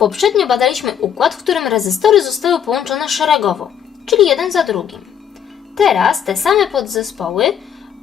Poprzednio badaliśmy układ, w którym rezystory zostały połączone szeregowo, czyli jeden za drugim. Teraz te same podzespoły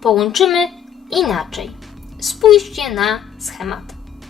połączymy inaczej. Spójrzcie na schemat.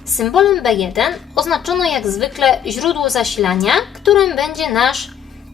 Symbolem B1 oznaczono jak zwykle źródło zasilania, którym będzie nasz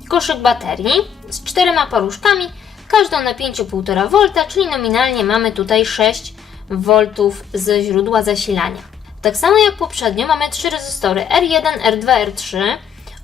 koszyk baterii z czterema paluszkami, każdą napięciu 1,5 V, czyli nominalnie mamy tutaj 6 V ze źródła zasilania. Tak samo jak poprzednio mamy trzy rezystory R1, R2, R3.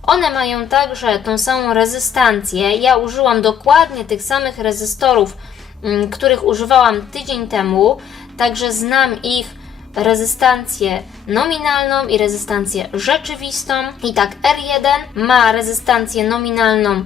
One mają także tą samą rezystancję. Ja użyłam dokładnie tych samych rezystorów, mm, których używałam tydzień temu, także znam ich rezystancję nominalną i rezystancję rzeczywistą. I tak R1 ma rezystancję nominalną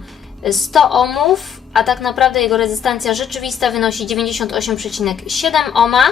100 ohmów, a tak naprawdę jego rezystancja rzeczywista wynosi 98,7 ohma.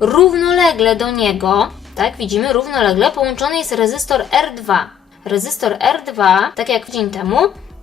Równolegle do niego, tak widzimy, równolegle połączony jest rezystor R2. Rezystor R2, tak jak tydzień temu,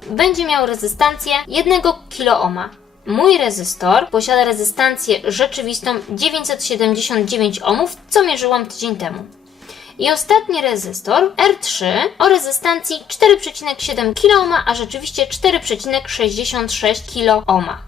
będzie miał rezystancję 1 kOhma. Mój rezystor posiada rezystancję rzeczywistą 979 ohmów, co mierzyłam tydzień temu. I ostatni rezystor R3 o rezystancji 4,7 kOhma, a rzeczywiście 4,66 kOhma.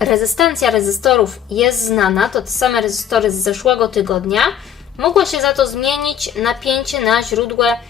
Rezystancja rezystorów jest znana, to te same rezystory z zeszłego tygodnia. Mogło się za to zmienić napięcie na źródle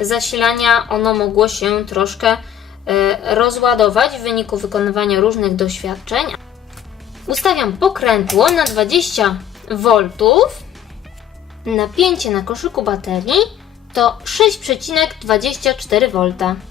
zasilania, ono mogło się troszkę e, rozładować w wyniku wykonywania różnych doświadczeń. Ustawiam pokrętło na 20 V. Napięcie na koszyku baterii to 6,24 V.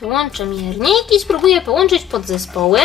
Wyłączę miernik i spróbuję połączyć podzespoły.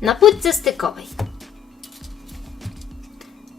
Na płytce stykowej.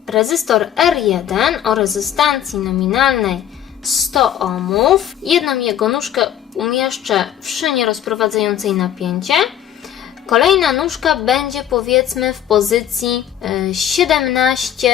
Rezystor R1 o rezystancji nominalnej 100 ohmów. Jedną jego nóżkę umieszczę w szynie rozprowadzającej napięcie. Kolejna nóżka będzie powiedzmy w pozycji y, 17C.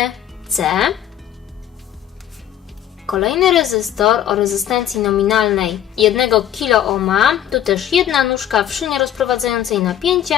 Kolejny rezystor o rezystancji nominalnej 1 kOhma, tu też jedna nóżka w szynie rozprowadzającej napięcie,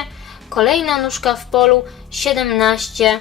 kolejna nóżka w polu 17D.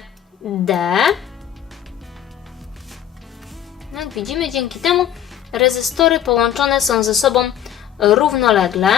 No Jak widzimy, dzięki temu rezystory połączone są ze sobą równolegle.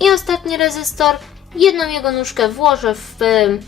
I ostatni rezystor, jedną jego nóżkę włożę w y,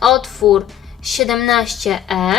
otwór 17E,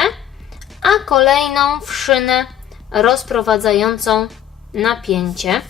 a kolejną w szynę rozprowadzającą napięcie.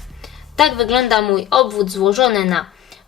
Tak wygląda mój obwód złożony na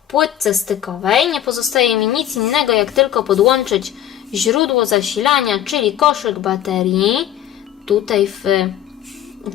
płytce stykowej. Nie pozostaje mi nic innego, jak tylko podłączyć źródło zasilania, czyli koszyk baterii. Tutaj w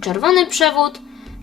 czerwony przewód,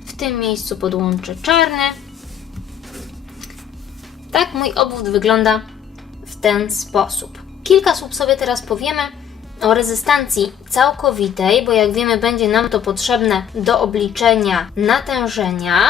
w tym miejscu podłączę czarny. Tak mój obwód wygląda w ten sposób. Kilka słów sobie teraz powiemy o rezystancji całkowitej, bo jak wiemy, będzie nam to potrzebne do obliczenia natężenia.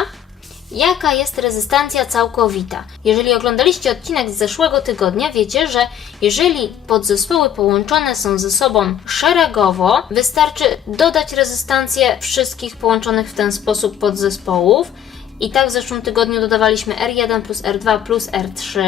Jaka jest rezystancja całkowita? Jeżeli oglądaliście odcinek z zeszłego tygodnia, wiecie, że jeżeli podzespoły połączone są ze sobą szeregowo, wystarczy dodać rezystancję wszystkich połączonych w ten sposób podzespołów. I tak w zeszłym tygodniu dodawaliśmy R1 plus R2 plus R3.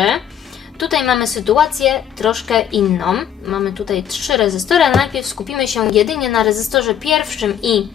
Tutaj mamy sytuację troszkę inną. Mamy tutaj trzy rezystory, najpierw skupimy się jedynie na rezystorze pierwszym i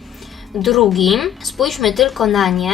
drugim. Spójrzmy tylko na nie.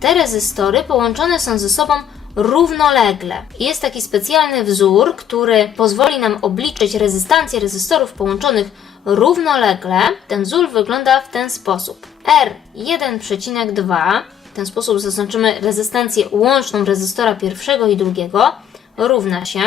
Te rezystory połączone są ze sobą równolegle. Jest taki specjalny wzór, który pozwoli nam obliczyć rezystancję rezystorów połączonych równolegle. Ten wzór wygląda w ten sposób. R1,2 w ten sposób zaznaczymy rezystancję łączną rezystora pierwszego i drugiego równa się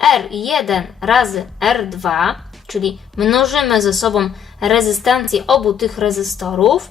R1 razy R2, czyli mnożymy ze sobą rezystancję obu tych rezystorów,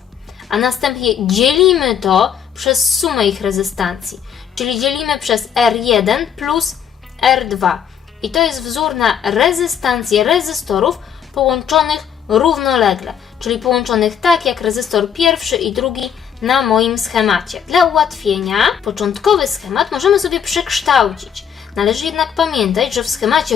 a następnie dzielimy to przez sumę ich rezystancji, czyli dzielimy przez R1 plus R2. I to jest wzór na rezystancję rezystorów połączonych równolegle, czyli połączonych tak jak rezystor pierwszy i drugi na moim schemacie. Dla ułatwienia początkowy schemat możemy sobie przekształcić. Należy jednak pamiętać, że w schemacie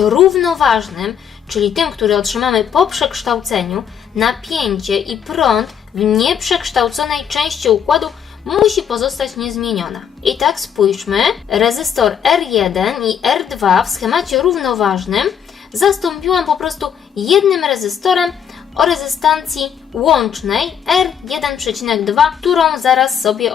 równoważnym, czyli tym, który otrzymamy po przekształceniu, napięcie i prąd w nieprzekształconej części układu musi pozostać niezmieniona. I tak spójrzmy, rezystor R1 i R2 w schemacie równoważnym zastąpiłam po prostu jednym rezystorem o rezystancji łącznej R1,2, którą zaraz sobie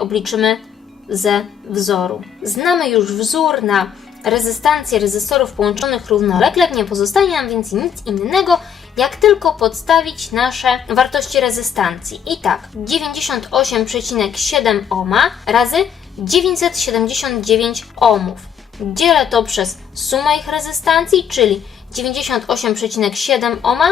obliczymy ze wzoru. Znamy już wzór na rezystancję rezystorów połączonych równolegle, nie pozostaje nam więc nic innego, jak tylko podstawić nasze wartości rezystancji. I tak, 98,7 ohma razy 979 ohmów. Dzielę to przez sumę ich rezystancji, czyli 98,7 ohma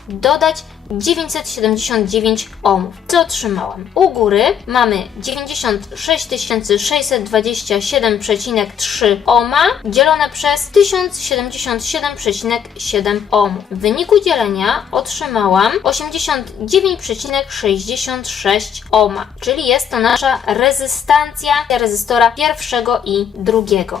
dodać 979 ohmów. Co otrzymałam? U góry mamy 96627,3 ohma dzielone przez 1077,7 ohmów. W wyniku dzielenia otrzymałam 89,66 ohma, czyli jest to nasza rezystancja rezystora pierwszego i drugiego,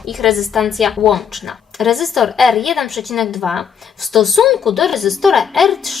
ich rezystancja łączna. Rezystor R1,2 w stosunku do rezystora R3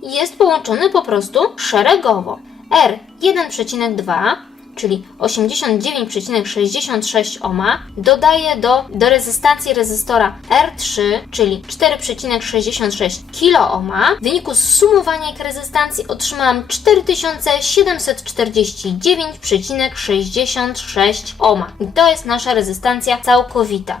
jest połączony po prostu szeregowo. R1,2, czyli 89,66 ohma, dodaje do, do rezystancji rezystora R3, czyli 4,66 kOhma. W wyniku zsumowania ich rezystancji otrzymałam 4749,66 ohma. I to jest nasza rezystancja całkowita.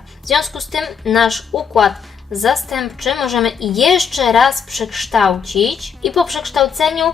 W związku z tym nasz układ zastępczy możemy jeszcze raz przekształcić i po przekształceniu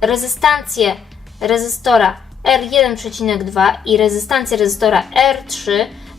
rezystancję rezystora R1,2 i rezystancję rezystora R3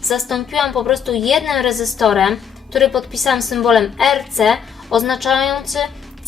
zastąpiłam po prostu jednym rezystorem, który podpisałam symbolem RC, oznaczający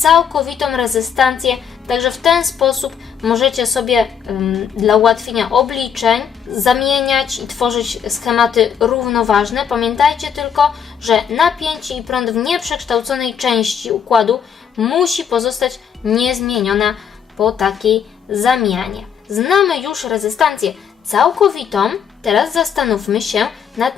całkowitą rezystancję. Także w ten sposób możecie sobie ym, dla ułatwienia obliczeń zamieniać i tworzyć schematy równoważne. Pamiętajcie tylko, że napięcie i prąd w nieprzekształconej części układu musi pozostać niezmieniona po takiej zamianie. Znamy już rezystancję całkowitą, teraz zastanówmy się nad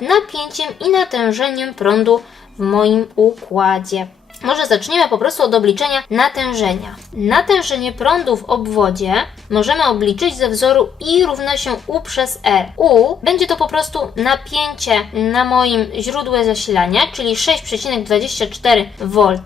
napięciem i natężeniem prądu w moim układzie. Może zaczniemy po prostu od obliczenia natężenia. Natężenie prądu w obwodzie możemy obliczyć ze wzoru I równa się U przez R. U będzie to po prostu napięcie na moim źródle zasilania, czyli 6,24 V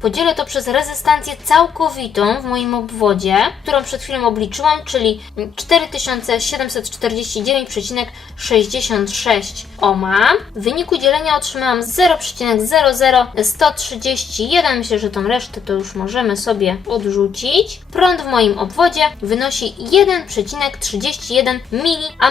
Podzielę to przez rezystancję całkowitą w moim obwodzie, którą przed chwilą obliczyłam, czyli 4779,66 ohma. W wyniku dzielenia otrzymałam 0,00131. Myślę, że tą resztę to już możemy sobie odrzucić. Prąd w moim obwodzie wynosi 1,31 mA.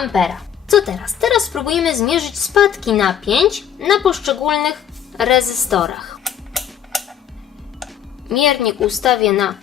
Co teraz? Teraz spróbujemy zmierzyć spadki napięć na poszczególnych rezystorach. Miernik ustawię na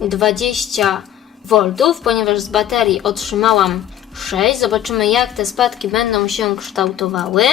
20 V, ponieważ z baterii otrzymałam 6. Zobaczymy, jak te spadki będą się kształtowały.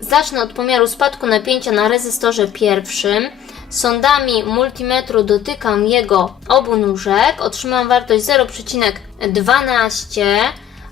Zacznę od pomiaru spadku napięcia na rezystorze pierwszym. Sondami multimetru dotykam jego obu nóżek. Otrzymam wartość 0,12,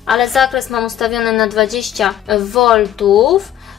ale zakres mam ustawiony na 20 V.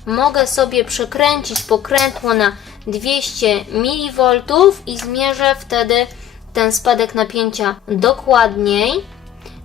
Mogę sobie przekręcić pokrętło na 200 mV i zmierzę wtedy ten spadek napięcia dokładniej.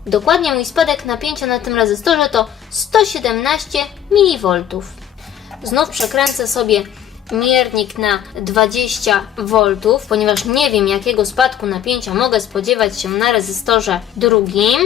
Dokładnie mój spadek napięcia na tym rezystorze to 117 mV. Znów przekręcę sobie miernik na 20 V, ponieważ nie wiem jakiego spadku napięcia mogę spodziewać się na rezystorze drugim.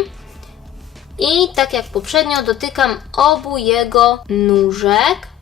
I tak jak poprzednio dotykam obu jego nóżek.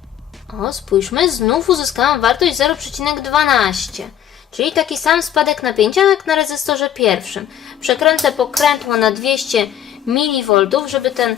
O, spójrzmy, znów uzyskałam wartość 0,12, czyli taki sam spadek napięcia jak na rezystorze pierwszym. Przekręcę pokrętło na 200 mV, żeby ten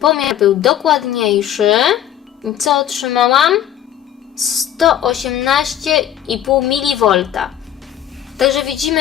pomiar był dokładniejszy. Co otrzymałam? 118,5 mV. Także widzimy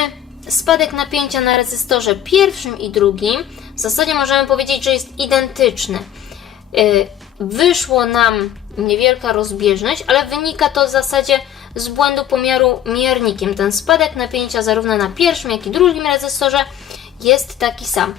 spadek napięcia na rezystorze pierwszym i drugim. W zasadzie możemy powiedzieć, że jest identyczny. Yy, wyszło nam niewielka rozbieżność, ale wynika to w zasadzie z błędu pomiaru miernikiem. Ten spadek napięcia zarówno na pierwszym, jak i drugim rezystorze jest taki sam.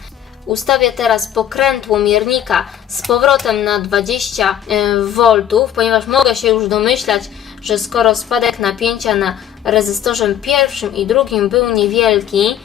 Ustawię teraz pokrętło miernika z powrotem na 20 V, ponieważ mogę się już domyślać, że skoro spadek napięcia na rezystorze pierwszym i drugim był niewielki,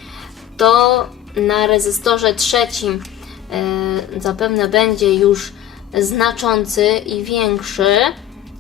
to na rezystorze trzecim e, zapewne będzie już znaczący i większy.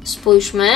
Spójrzmy,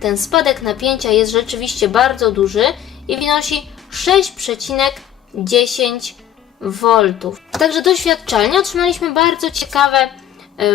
ten spadek napięcia jest rzeczywiście bardzo duży i wynosi 6,10 V. Także doświadczalnie otrzymaliśmy bardzo ciekawe e,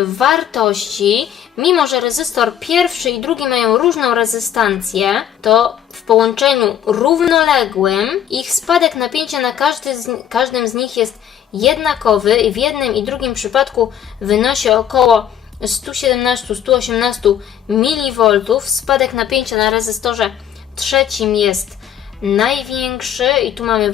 wartości. Mimo, że rezystor pierwszy i drugi mają różną rezystancję, to w połączeniu równoległym ich spadek napięcia na każdy z, każdym z nich jest jednakowy i w jednym i drugim przypadku wynosi około 117-118 mV. Spadek napięcia na rezystorze trzecim jest największy i tu mamy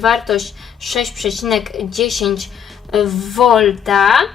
wartość 6,10 V.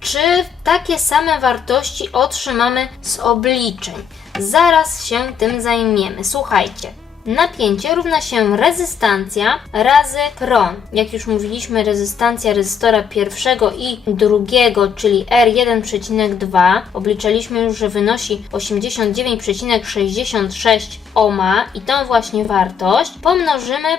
Czy takie same wartości otrzymamy z obliczeń? Zaraz się tym zajmiemy. Słuchajcie. Napięcie równa się rezystancja razy prąd. Jak już mówiliśmy, rezystancja rezystora pierwszego i drugiego, czyli R1,2, obliczaliśmy już, że wynosi 89,66 ohma i tą właśnie wartość pomnożymy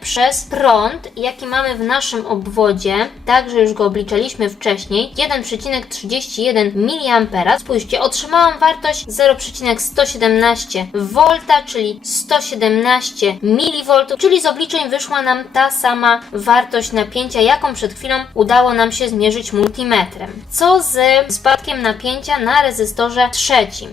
przez prąd, jaki mamy w naszym obwodzie, także już go obliczaliśmy wcześniej, 1,31 mA. Spójrzcie, otrzymałam wartość 0,117 V, czyli 117 mV, czyli z obliczeń wyszła nam ta sama wartość napięcia, jaką przed chwilą udało nam się zmierzyć multimetrem. Co z spadkiem napięcia na rezystorze trzecim?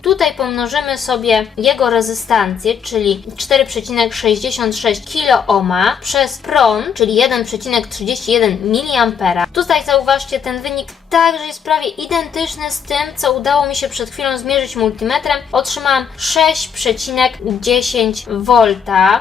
Tutaj pomnożymy sobie jego rezystancję, czyli 4,66 kOhma przez prąd, czyli 1,31 mA. Tutaj zauważcie, ten wynik także jest prawie identyczny z tym, co udało mi się przed chwilą zmierzyć multimetrem. Otrzymałam 6,10 V,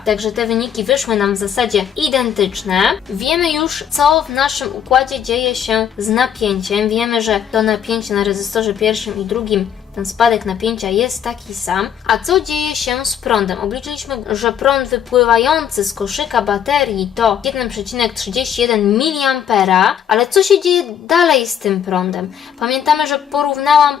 także te wyniki wyszły nam w zasadzie identyczne. Wiemy już, co w naszym układzie dzieje się z napięciem. Wiemy, że to napięcie na rezystorze pierwszym i drugim ten spadek napięcia jest taki sam. A co dzieje się z prądem? Obliczyliśmy, że prąd wypływający z koszyka baterii to 1,31 mA, ale co się dzieje dalej z tym prądem? Pamiętamy, że porównałam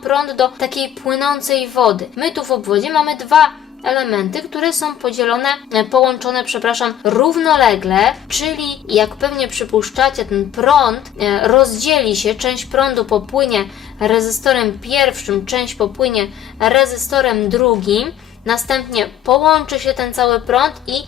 prąd do takiej płynącej wody. My tu w obwodzie mamy dwa elementy, które są podzielone, e, połączone, przepraszam, równolegle, czyli jak pewnie przypuszczacie, ten prąd e, rozdzieli się, część prądu popłynie rezystorem pierwszym, część popłynie rezystorem drugim, następnie połączy się ten cały prąd i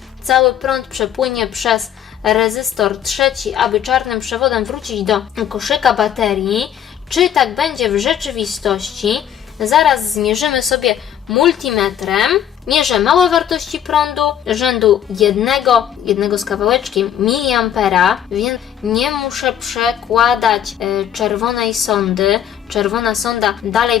cały prąd przepłynie przez rezystor trzeci, aby czarnym przewodem wrócić do koszyka baterii. Czy tak będzie w rzeczywistości? Zaraz zmierzymy sobie multimetrem. Mierzę małe wartości prądu rzędu jednego, jednego z kawałeczkiem miliampera, więc nie muszę przekładać e, czerwonej sondy. Czerwona sonda dalej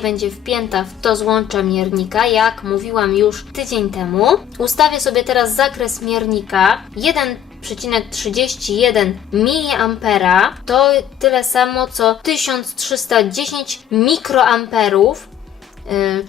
będzie wpięta w to złącze miernika, jak mówiłam już tydzień temu. Ustawię sobie teraz zakres miernika 1,31 mA to tyle samo co 1310 mikroamperów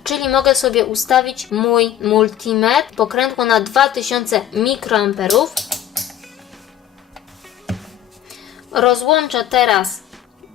czyli mogę sobie ustawić mój multimetr pokrętło na 2000 mikroamperów. Rozłączę teraz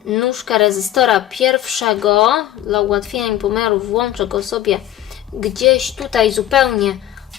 nóżkę rezystora pierwszego. Dla ułatwienia pomiarów włączę go sobie gdzieś tutaj zupełnie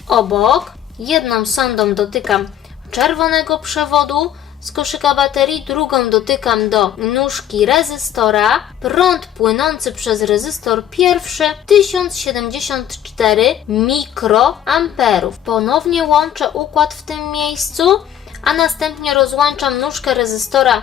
obok. Jedną sondą dotykam czerwonego przewodu, z koszyka baterii, drugą dotykam do nóżki rezystora. Prąd płynący przez rezystor pierwszy 1074 mikroamperów. Ponownie łączę układ w tym miejscu, a następnie rozłączam nóżkę rezystora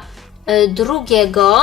y, drugiego,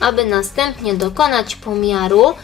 aby następnie dokonać pomiaru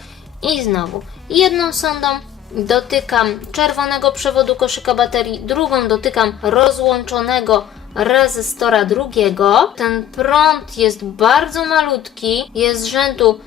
i znowu jedną sondą dotykam czerwonego przewodu koszyka baterii, drugą dotykam rozłączonego rezystora drugiego. Ten prąd jest bardzo malutki, jest rzędu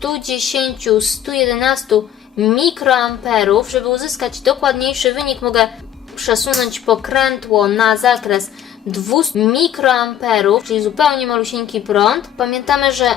110-111 mikroamperów. Żeby uzyskać dokładniejszy wynik, mogę przesunąć pokrętło na zakres 200 mikroamperów, czyli zupełnie malusieńki prąd. Pamiętamy, że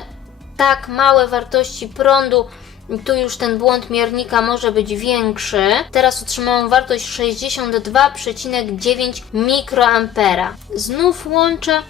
tak małe wartości prądu tu już ten błąd miernika może być większy. Teraz otrzymałam wartość 62,9 mikroampera. Znów łączę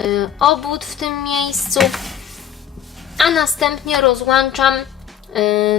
y, obwód w tym miejscu, a następnie rozłączam y,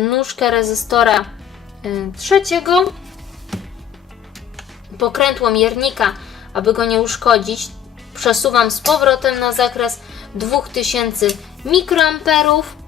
nóżkę rezystora y, trzeciego. Pokrętło miernika, aby go nie uszkodzić, przesuwam z powrotem na zakres 2000 mikroamperów.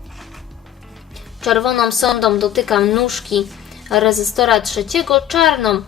Czerwoną sondą dotykam nóżki rezystora trzeciego, czarną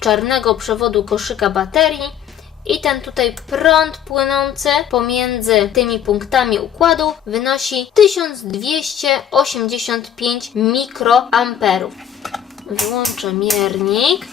czarnego przewodu koszyka baterii i ten tutaj prąd płynący pomiędzy tymi punktami układu wynosi 1285 mikroamperów. Wyłączę miernik.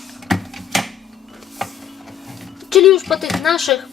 Czyli już po tych naszych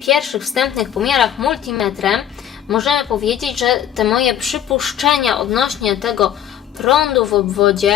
pierwszych wstępnych pomiarach multimetrem możemy powiedzieć, że te moje przypuszczenia odnośnie tego prądu w obwodzie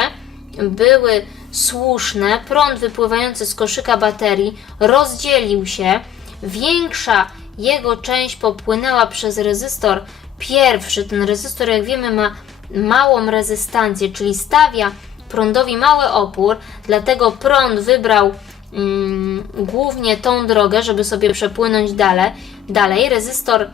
były słuszne. Prąd wypływający z koszyka baterii rozdzielił się. Większa jego część popłynęła przez rezystor pierwszy. Ten rezystor, jak wiemy, ma małą rezystancję, czyli stawia prądowi mały opór, dlatego prąd wybrał mm, głównie tą drogę, żeby sobie przepłynąć dalej. dalej. Rezystor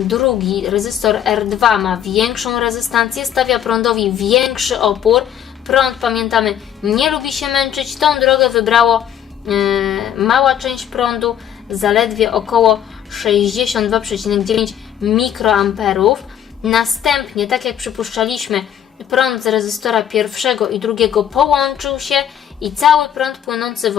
drugi, rezystor R2 ma większą rezystancję, stawia prądowi większy opór. Prąd, pamiętamy, nie lubi się męczyć. Tą drogę wybrało yy, mała część prądu, zaledwie około 62,9 mikroamperów. Następnie, tak jak przypuszczaliśmy, prąd z rezystora pierwszego i drugiego połączył się i cały prąd płynący w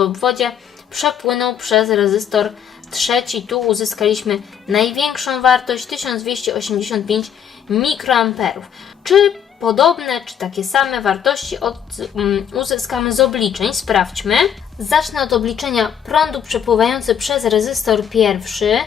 obwodzie przepłynął przez rezystor trzeci. Tu uzyskaliśmy największą wartość 1285 mikroamperów. Czy podobne, czy takie same wartości od, um, uzyskamy z obliczeń? Sprawdźmy. Zacznę od obliczenia prądu przepływający przez rezystor pierwszy.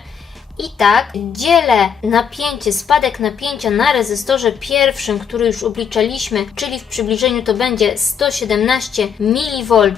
I tak dzielę napięcie, spadek napięcia na rezystorze pierwszym, który już obliczaliśmy, czyli w przybliżeniu to będzie 117 mV,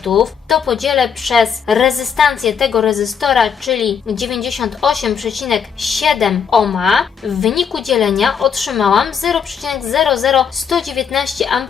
to podzielę przez rezystancję tego rezystora, czyli 98,7 ohma. W wyniku dzielenia otrzymałam 0,00119 A,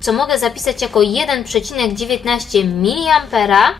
co mogę zapisać jako 1,19 mA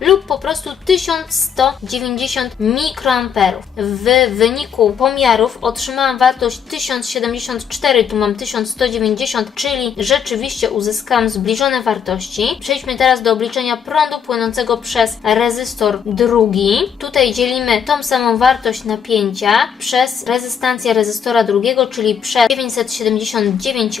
lub po prostu 1190 mikroamperów. W wyniku pomiarów otrzymałam wartość 1074, tu mam 1190, czyli rzeczywiście uzyskałam zbliżone wartości. Przejdźmy teraz do obliczenia prądu płynącego przez rezystor drugi. Tutaj dzielimy tą samą wartość napięcia przez rezystancję rezystora drugiego, czyli przez 979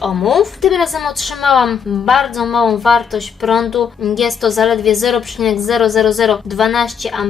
ohmów. Tym razem otrzymałam bardzo małą wartość prądu. Jest to zaledwie 0,00012 A,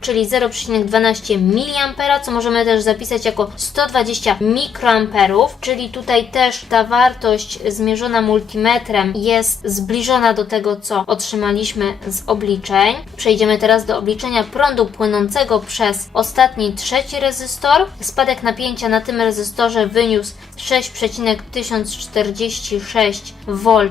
czyli 0,12 mA, co możemy też zapisać jako 120 mikroamperów, czyli tutaj też ta wartość zmierzona multimetrem jest zbliżona do tego, co otrzymaliśmy z obliczeń. Przejdziemy teraz do obliczenia prądu płynącego przez ostatni trzeci rezystor. Spadek napięcia na tym rezystorze wyniósł 6,1046 V.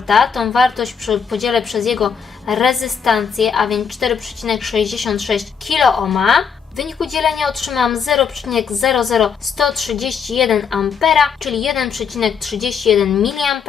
Tą wartość podzielę przez jego rezystancję, a więc 4,66 kOhma. W wyniku dzielenia otrzymam 0,00131 A, czyli 1,31 mA.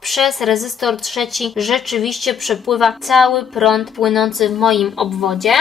Przez rezystor trzeci rzeczywiście przepływa cały prąd płynący w moim obwodzie.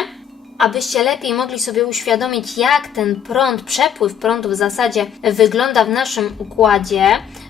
Abyście lepiej mogli sobie uświadomić, jak ten prąd, przepływ prądu w zasadzie wygląda w naszym układzie,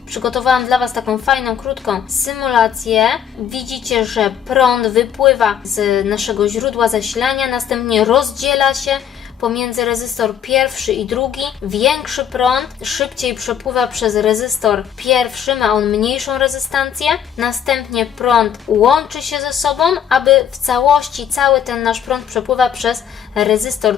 przygotowałam dla Was taką fajną, krótką symulację. Widzicie, że prąd wypływa z naszego źródła zasilania, następnie rozdziela się pomiędzy rezystor pierwszy i drugi. Większy prąd szybciej przepływa przez rezystor pierwszy, ma on mniejszą rezystancję. Następnie prąd łączy się ze sobą, aby w całości cały ten nasz prąd przepływa przez rezystor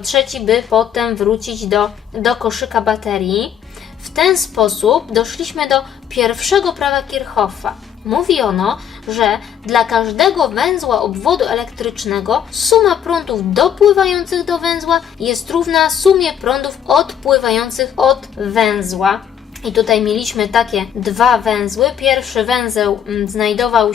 trzeci, by potem wrócić do, do koszyka baterii. W ten sposób doszliśmy do pierwszego prawa Kirchhoffa. Mówi ono, że dla każdego węzła obwodu elektrycznego suma prądów dopływających do węzła jest równa sumie prądów odpływających od węzła. I tutaj mieliśmy takie dwa węzły. Pierwszy węzeł mm, znajdował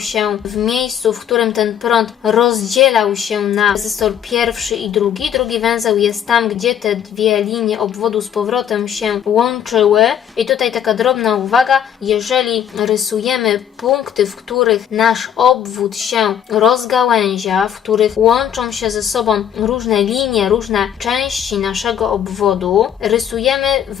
się w miejscu, w którym ten prąd rozdzielał się na rezystor pierwszy i drugi. Drugi węzeł jest tam, gdzie te dwie linie obwodu z powrotem się łączyły. I tutaj taka drobna uwaga, jeżeli rysujemy punkty, w których nasz obwód się rozgałęzia, w których łączą się ze sobą różne linie, różne części naszego obwodu, rysujemy w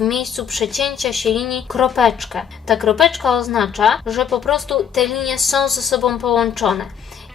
miejscu przecięcia się linii kropeczkę. Ta kropeczka oznacza, że po prostu te linie są ze sobą połączone.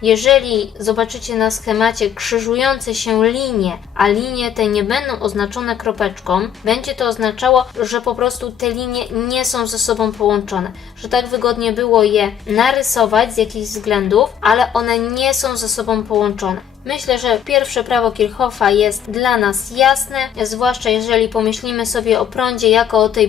jeżeli zobaczycie na schemacie krzyżujące się linie, a linie te nie będą oznaczone kropeczką, będzie to oznaczało, że po prostu te linie nie są ze sobą połączone, że tak wygodnie było je narysować z jakichś względów, ale one nie są ze sobą połączone. Myślę, że pierwsze prawo Kirchhoffa jest dla nas jasne, zwłaszcza jeżeli pomyślimy sobie o prądzie jako o tej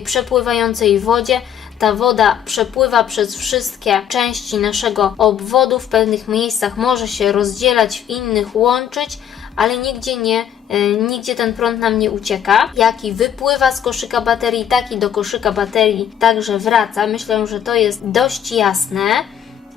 przepływającej wodzie. Ta woda przepływa przez wszystkie części naszego obwodu, w pewnych miejscach może się rozdzielać, w innych łączyć, ale nigdzie nie, y, nigdzie ten prąd nam nie ucieka. Jaki wypływa z koszyka baterii, taki do koszyka baterii także wraca. Myślę, że to jest dość jasne.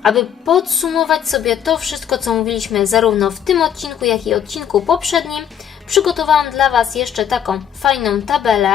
Aby podsumować sobie to wszystko, co mówiliśmy zarówno w tym odcinku, jak i odcinku poprzednim, przygotowałam dla Was jeszcze taką fajną tabelę.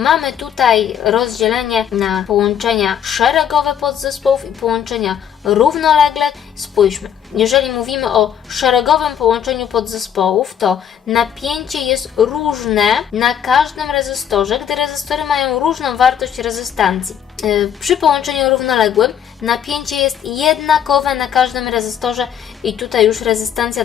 Mamy tutaj rozdzielenie na połączenia szeregowe podzespołów i połączenia równolegle. Spójrzmy, jeżeli mówimy o szeregowym połączeniu podzespołów, to napięcie jest różne na każdym rezystorze, gdy rezystory mają różną wartość rezystancji. Yy, Przy połączeniu równoległym napięcie jest jednakowe na każdym rezystorze i tutaj już rezystancja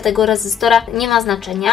tego rezystora nie ma znaczenia.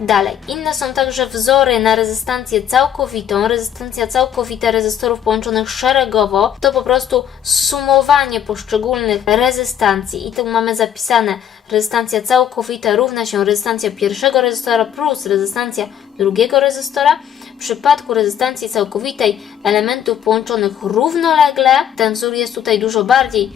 Dalej, inne są także wzory na rezystancję całkowitą. Rezystancja całkowita rezystorów połączonych szeregowo to po prostu sumowanie poszczególnych rezystancji. I tu mamy zapisane rezystancja całkowita równa się rezystancja pierwszego rezystora plus rezystancja drugiego rezystora. W przypadku rezystancji całkowitej elementów połączonych równolegle, ten wzór jest tutaj dużo bardziej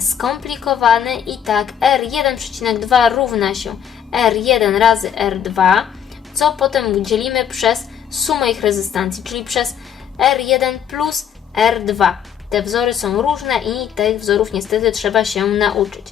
skomplikowany i tak R1,2 równa się R1 razy R2 co potem dzielimy przez sumę ich rezystancji, czyli przez R1 plus R2. Te wzory są różne i tych wzorów niestety trzeba się nauczyć.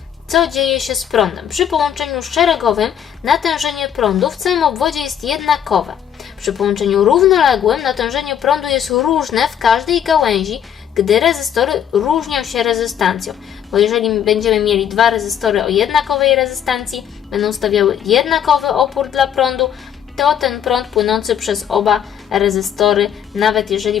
Co dzieje się z prądem? Przy połączeniu szeregowym natężenie prądu w całym obwodzie jest jednakowe. Przy połączeniu równoległym natężenie prądu jest różne w każdej gałęzi, gdy rezystory różnią się rezystancją. Bo jeżeli będziemy mieli dwa rezystory o jednakowej rezystancji, będą stawiały jednakowy opór dla prądu, to ten prąd płynący przez oba rezystory, nawet jeżeli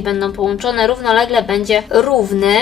będą połączone równolegle, będzie równy.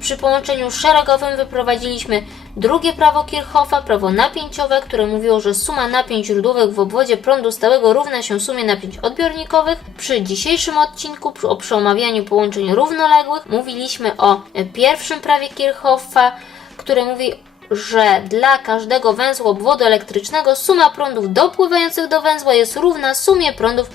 Przy połączeniu szeregowym wyprowadziliśmy drugie prawo Kirchhoffa, prawo napięciowe, które mówiło, że suma napięć źródłowych w obwodzie prądu stałego równa się sumie napięć odbiornikowych. Przy dzisiejszym odcinku, przy, przy omawianiu połączeń równoległych, mówiliśmy o pierwszym prawie Kirchhoffa, które mówi że dla każdego węzła obwodu elektrycznego suma prądów dopływających do węzła jest równa sumie prądów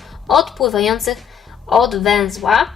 odpływających od węzła.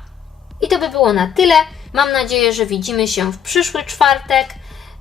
I to by było na tyle. Mam nadzieję, że widzimy się w przyszły czwartek.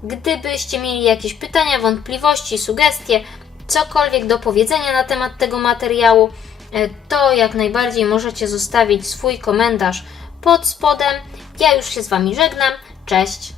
Gdybyście mieli jakieś pytania, wątpliwości, sugestie, cokolwiek do powiedzenia na temat tego materiału, e, to jak najbardziej możecie zostawić swój komentarz pod spodem. Ja już się z Wami żegnam. Cześć!